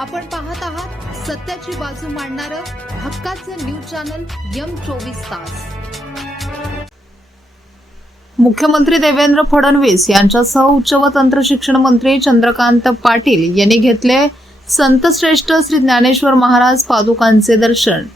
आपण पाहत आहात सत्याची बाजू मांडणार हक्काचं न्यूज चॅनल यम चोवीस तास. मुख्यमंत्री देवेंद्र फडणवीस यांच्यासह उच्च व तंत्र शिक्षण मंत्री चंद्रकांत पाटील यांनी घेतले संतश्रेष्ठ श्री ज्ञानेश्वर महाराज पादुकांचे दर्शन.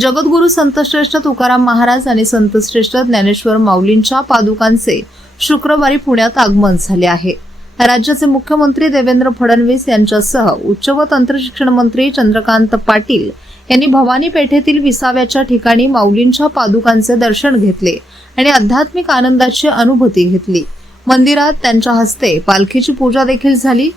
जगद्गुरु संतश्रेष्ठ तुकाराम महाराज आणि संतश्रेष्ठ ज्ञानेश्वर माऊलींच्या पादुकांचे शुक्रवारी पुण्यात आगमन झाले आहे. राज्याचे मुख्यमंत्री देवेंद्र फडणवीस यांच्यासह उच्च व तंत्रशिक्षण मंत्री चंद्रकांत पाटील यांनी भवानी पेठेतील विसाव्याच्या ठिकाणी माऊलींच्या पादुकांचे दर्शन घेतले आणि आध्यात्मिक आनंदाची अनुभूती घेतली. मंदिरात त्यांच्या हस्ते पालखीची पूजा देखील झाली.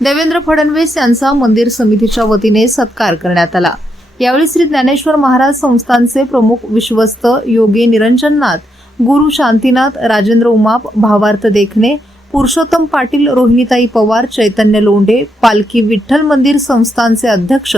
देवेंद्र फडणवीस यांचा मंदिर समितीच्या वतीने सत्कार करण्यात आला. यावेळी श्री ज्ञानेश्वर महाराज संस्थानचे प्रमुख विश्वस्त योगी निरंजननाथ गुरु शांतीनाथ राजेंद्र उमाप भावार्थ देखणे पुरुषोत्तम पाटील रोहिणीताई पवार चैतन्य लोंढे पालखी विठ्ठल मंदिर संस्थानचे अध्यक्ष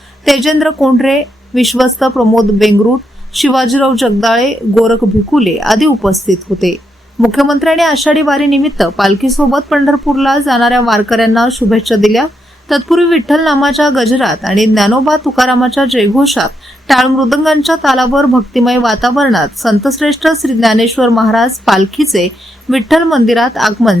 तेजेंद्र कोंढरे विश्वस्त प्रमोद बेंगरूट शिवाजीराव जगदाळे गोरख भिकुले आदी उपस्थित होते. मुख्यमंत्र्यांनी आषाढी वारीनिमित्त पालखीसोबत पंढरपूरला जाणाऱ्या वारकऱ्यांना शुभेच्छा दिल्या. तत्पूर्वी विठ्ठल नामाच्या गजरात आणि ज्ञानोबा तुकारामाच्या जयघोषात टाळ मृदंगांच्या तालावर भक्तिमय वातावरणात संतश्रेष्ठ श्री ज्ञानेश्वर महाराज पालखीचे विठ्ठल मंदिरात आगमन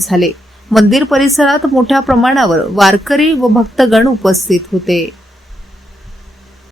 झाले. मंदिर परिसरात मोठ्या प्रमाणावर वारकरी व भक्तगण उपस्थित होते.